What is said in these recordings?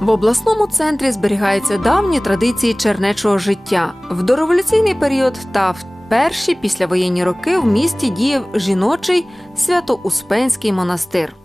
В обласному центрі зберігаються давні традиції чернечого життя. В дореволюційний період та в перші післявоєнні роки в місті діяв жіночий Свято-Успенський монастир.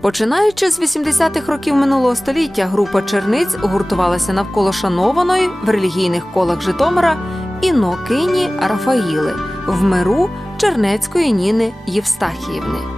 Починаючи з 80-х років минулого століття, група черниць гуртувалася навколо шанованої в релігійних колах Житомира інокині Рафаїли в миру Чернецької Ніни Євстахіївни.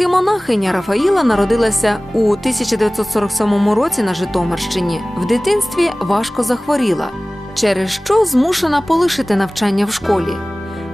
Схемонахиня Рафаїла народилася у 1947 році на Житомирщині. В дитинстві важко захворіла, через що змушена полишити навчання в школі.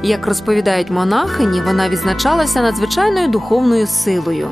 Як розповідають монахині, вона відзначалася надзвичайною духовною силою.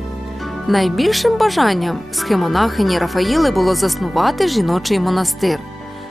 Найбільшим бажанням схемонахині Рафаїли було заснувати жіночий монастир.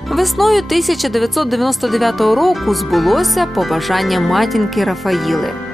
Весною 1999 року збулося побажання матінки Рафаїли.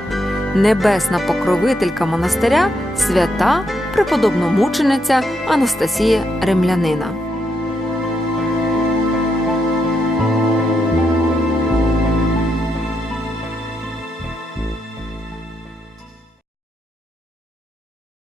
Небесна покровителька монастиря свята преподобномучениця Анастасія Ремлянина.